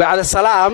bacda salaam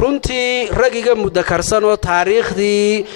runtii ragiga mudakarsan oo taariikhdii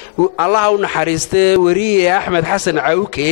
allaha u naxariistee weriye axmed xasan cawke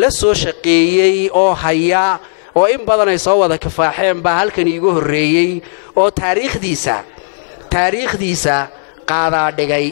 la soo shaqeeyey oo haya oo in badan ay soo wada kifaaxeen baa halkan iigu horreeyey oo taariikhdiisa taariikhdiisa qaadaa dhigay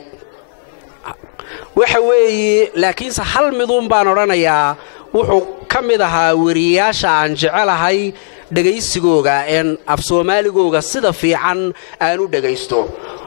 waxa weeye laakiinse hal miduun baan odhanayaa wuxuu ka mid ahaa weriyayaasha aan jecelahay dhegaysigooga een af soomaaligooga sida fiican aan u dhegaysto.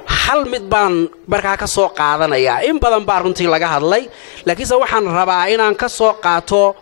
Hal mid baan markaa ka soo qaadanayaa. In badan baa runtii laga hadlay laakiinse waxaan rabaa inaan ka soo qaato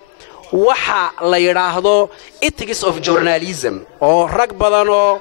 waxa la yidhaahdo etics of journalism oo rag badan oo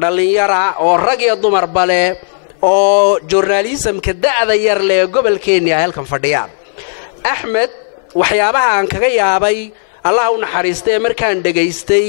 dhallinyara oo rag iyo dumarba leh oo journalismka da'da yar leh ee gobolkeenni ay halkan fadhiyaan axmed waxyaabaha aan kaga yaabay allah u naxariistay markaan dhegaystay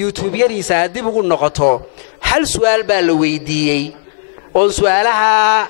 yutuubyadiisa aad dib ugu noqoto hal su'aal baa la weydiiyey. Oon su'aalaha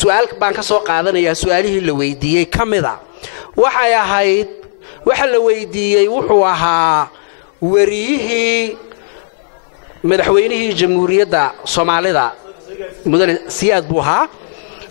su'aal baan ka soo qaadanayaa su'aalihii la weydiiyey ka mida. Waxay ahayd waxa la weydiiyey wuxuu ahaa weriyihii madaxweynihii jamhuuriyadda soomaalida. Mudane siyaad buu ahaa.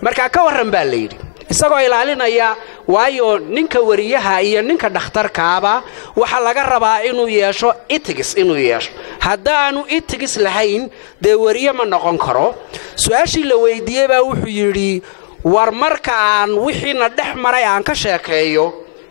Markaa ka warran baa la yidhi isagoo ilaalinaya waayo ninka weriyaha iyo ninka dhakhtarkaaba waxaa laga rabaa inuu yeesho itigis inuu yeesho. Haddaanu itigis lahayn dee weriye ma noqon karo. Su'aashii la weydiiyey baa wuxuu yidhi war marka aan wixiina dhex maray aan ka sheekeeyo.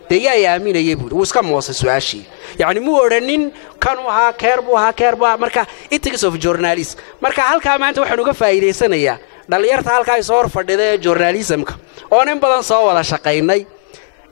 Dee yaa aaminaya buuri wuu iska moosay su'aashii. Yacni muu odhanin kanuu ahaa keer buu ahaa keer buu ahaa. Marka etics of journalist. Marka halkaa maanta waxaan uga faa'iidaysanayaa dhallinyarta halkaa soo hor fadhida ee journalismka oon in badan soo wada shaqaynay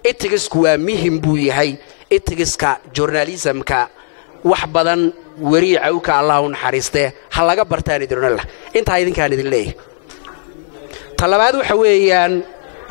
etigisku waa muhiim buu yahay etigiska journalismka. Wax badan weriya cawka allah u naxariistee ha laga bartaan idinla intaa idinkaan idin leeyahay. Talabaad waxa weeyaan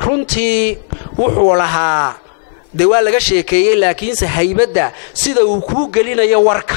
runtii wuxuu lahaa dee waa laga sheekeeyey laakiinse haybadda sida uu kuu gelinayo warka.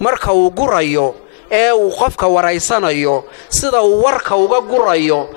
Marka uu gurayo ee uu qofka waraysanayo sida uu warka uga gurayo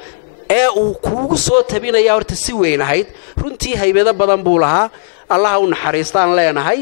ee uu kuugu soo tabinaya horta si weyn ahayd. Runtii haybado badan buu lahaa allaha u naxariistaan leenahay.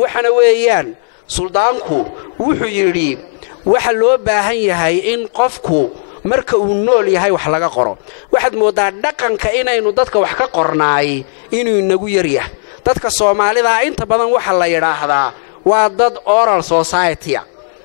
Waxaana weeyaan suldaanku wuxuu yidhi waxa loo baahan yahay in qofku marka uu nool yahay wax laga qoro. Waxaad mooddaa dhaqanka inaynu dadka wax ka qornaay inuu inagu yaryah dadka soomaalida inta badan waxa la yidhaahdaa waa dad oral societya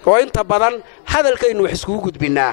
oo inta badan hadalkaynu wax iskugu gudbinnaa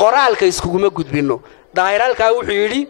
qoraalka iskuguma gudbinno. Daahiraalkaa wuxuu yidhi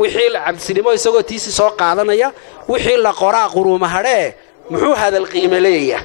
wixii cabdisinimo isagoo tiisi soo qaadanaya wixii la qoraa quruumahadhee muxuu hadal qiime leeyah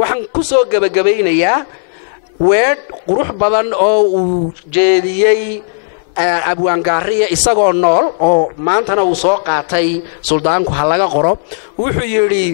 waxaan ku soo gebagabaynayaa weedh qurux badan oo uu jeediyey abwaangaariya isagoo nool oo maantana uu soo qaatay suldaanku ha laga qoro. Wuxuu yidhi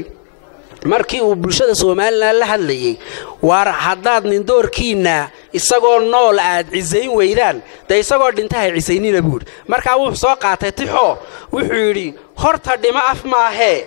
markii uu bulshada somalilan la hadlayey waar haddaad nindoorkiinna isagoo nool aad cisayn weydaan dee isagoo dhintahay cisaynina buudhi markaa wuxuu soo qaatay tixoo wuxuu yidhi horta dhimo af maahee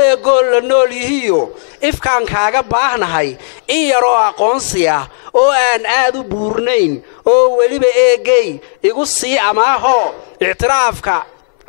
eegool la nool yihiyo ifkaan kaaga baahnahay. In yaroo aqoonsi ah oo aan aad u buurnayn oo weliba eegay igu sii amaahoo ictiraafka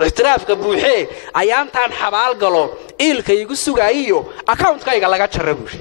ictiraafka buuxee ayaantaan xabaal galo iilka igu sugaayiyo akawuntkayga laga jara buuhi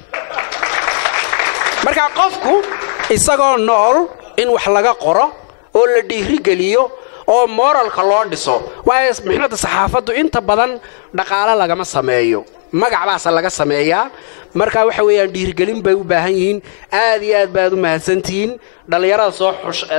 markaa qofku isagoo nool in wax laga qoro oo la dhiirigeliyo oo mooralka loo dhiso waayo mixnadda saxaafaddu inta badan dhaqaalo lagama sameeyo. Magac baase laga sameeyaa marka waxa weeyaan dhiirigelin bay u baahan yihiin. Aad iyo aad baad u mahadsantihiin dhallinyarada soo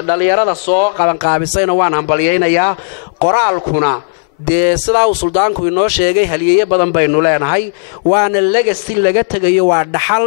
dhallinyarada soo qabanqaabisayna waan hambalyaynayaa. Qoraalkuna dee sidaa uu suldaanku inoo sheegay haliyeeyo badan baynu leenahay. Waana legasi laga tegayo waa dhaxal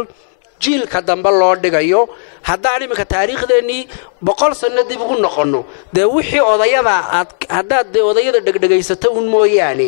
jiilka dambe loo dhigayo haddaan iminka taariikhdeennii boqol sanno dib ugu noqonno dee wixii odayada aad haddaad dee odayada dhegdhegaysato un mooyaane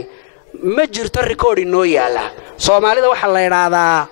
ma jirto rikoord inoo yaalla. Soomaalida waxaa la ydhaahdaa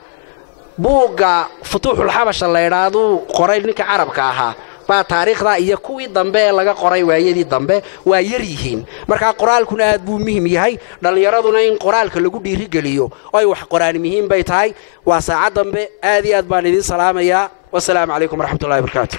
buugga futuuxulxabasha la ydhaaduu qoray ninka carabka ahaa baa taariikhda iyo kuwii dambe ee laga qoray waayadii dambe waa yar yihiin. Markaa qoraalkuna aad buu muhiim yahay dhallinyaraduna in qoraalka lagu dhiirigeliyo. Oy wax qoraan muhiim bay tahay. Waa saacad dambe aad iyo aad baan idiin salaamayaa. Wasalaamu calaykum waraxmatullahi wabarakaatu